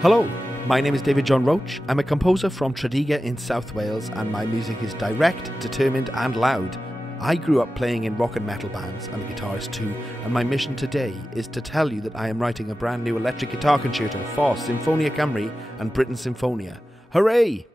Hello, my name is David John Roche. I'm a composer from Tredegar in South Wales, and my music is direct, determined, and loud. I grew up playing in rock and metal bands. I'm a guitarist too, and my mission today is to tell you that I am writing a brand new electric guitar concerto for Sinfonia Cymru and Britten Sinfonia. Hooray!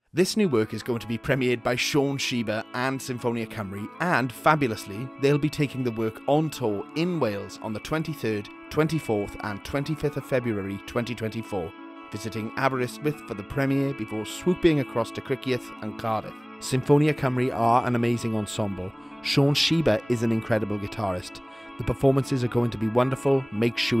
This new work is going to be premiered by Sean Shibe and Sinfonia Cymru, and fabulously, they'll be taking the work on tour in Wales on the 23rd, 24th, and 25th of February 2024, visiting Aberystwyth for the premiere before swooping across to Criccieth and Cardiff. Sinfonia Cymru are an amazing ensemble. Sean Shibe is an incredible guitarist. The performances are going to be wonderful, make sure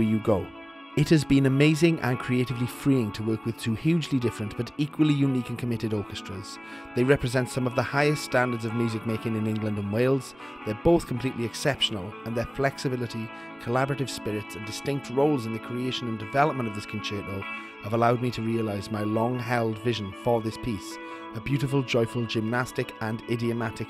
you go. It has been amazing and creatively freeing to work with two hugely different but equally unique and committed orchestras. They represent some of the highest standards of music making in England and Wales. They're both completely exceptional, and their flexibility, collaborative spirits, and distinct roles in the creation and development of this concerto have allowed me to realise my long held vision for this piece a beautiful, joyful, gymnastic, and idiomatic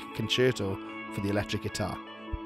concerto for the electric guitar.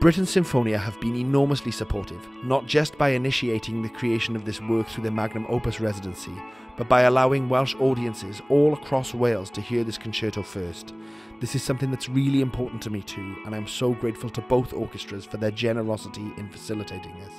Britten Sinfonia have been enormously supportive, not just by initiating the creation of this work through their magnum opus residency, but by allowing Welsh audiences all across Wales to hear this concerto first. This is something that's really important to me too, and I'm so grateful to both orchestras for their generosity in facilitating this.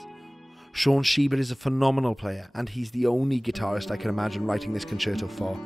Sean Shibe is a phenomenal player, and he's the only guitarist I can imagine writing this concerto for.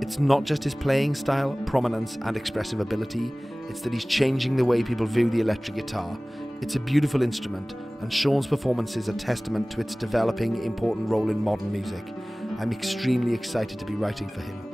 It's not just his playing style, prominence, and expressive ability, it's that he's changing the way people view the electric guitar. It's a beautiful instrument, and Sean's performance is a testament to its developing important role in modern music. I'm extremely excited to be writing for him.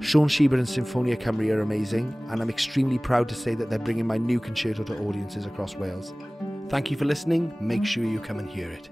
Sean Shibe and Sinfonia Cymru are amazing, and I'm extremely proud to say that they're bringing my new concerto to audiences across Wales. Thank you for listening. Make sure you come and hear it.